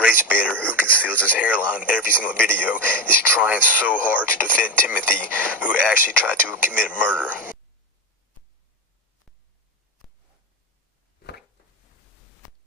race baiter who conceals his hairline in every single video is trying so hard to defend Timothy, who actually tried to commit murder.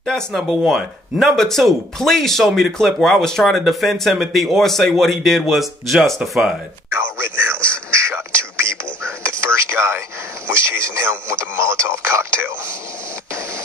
That's number one. Number two, please show me the clip where I was trying to defend Timothy or say what he did was justified. Kyle Rittenhouse shot two people. The first guy was chasing him with a Molotov cocktail.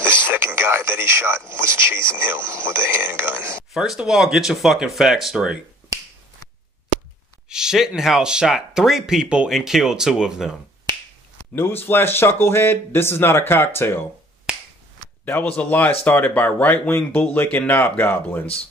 The second guy that he shot was chasing him with a handgun. First of all, get your fucking facts straight. Shittenhouse shot three people and killed two of them. Newsflash, Chucklehead, this is not a cocktail. That was a lie started by right wing bootlicking knob goblins.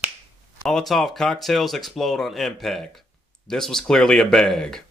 Molotov cocktails explode on impact. This was clearly a bag.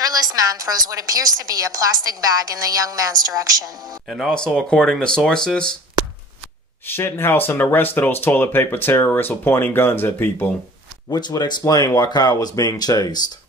Shirtless man throws what appears to be a plastic bag in the young man's direction. And also, according to sources, Shittenhouse and the rest of those toilet paper terrorists were pointing guns at people, which would explain why Kyle was being chased.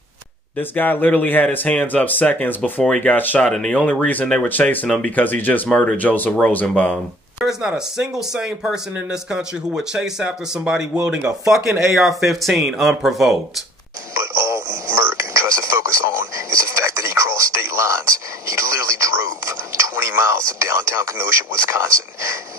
This guy literally had his hands up seconds before he got shot, and the only reason they were chasing him because he just murdered Joseph Rosenbaum. There is not a single sane person in this country who would chase after somebody wielding a fucking AR-15 unprovoked. Focus on is the fact that he crossed state lines. He literally drove 20 miles to downtown Kenosha, Wisconsin.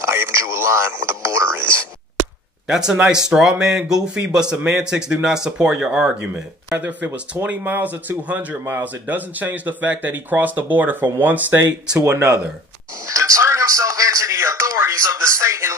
I even drew a line where the border is. That's a nice straw man, Goofy, but semantics do not support your argument. Rather, if it was 20 miles or 200 miles, it doesn't change the fact that he crossed the border from one state to another.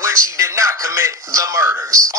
Which he did not commit the murders.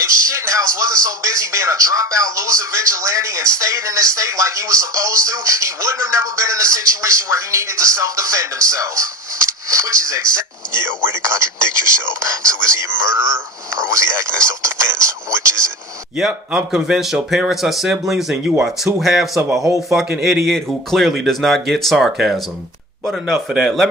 If Shittenhouse wasn't so busy being a dropout loser vigilante and stayed in this state like he was supposed to, he wouldn't have never been in a situation where he needed to self-defend himself. Which is exactly. Yeah, way to contradict yourself. So is he a murderer or was he acting in self defense? Which is it? Yep, I'm convinced your parents are siblings and you are two halves of a whole fucking idiot who clearly does not get sarcasm. But enough of that. Let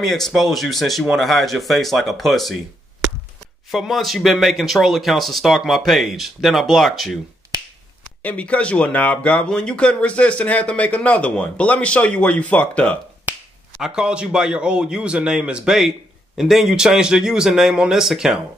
me expose you since you want to hide your face like a pussy. For months you've been making troll accounts to stalk my page. Then I blocked you. And because you a knob goblin, you couldn't resist and had to make another one. But let me show you where you fucked up. I called you by your old username as bait, and then you changed your username on this account.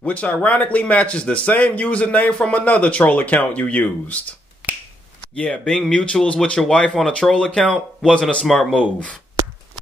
Which ironically matches the same username from another troll account you used. Yeah, being mutuals with your wife on a troll account wasn't a smart move.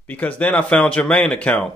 Because then I found your main account.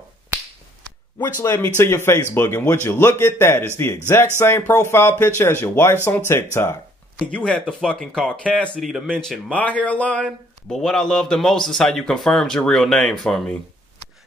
Which led me to your Facebook, and would you look at that? It's the exact same profile picture as your wife's on TikTok. You had to fucking call Cassidy to mention my hairline? But what I love the most is how you confirmed your real name for me.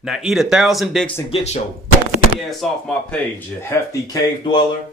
Now eat a thousand dicks and get your goofy ass off my page, you hefty cave dweller.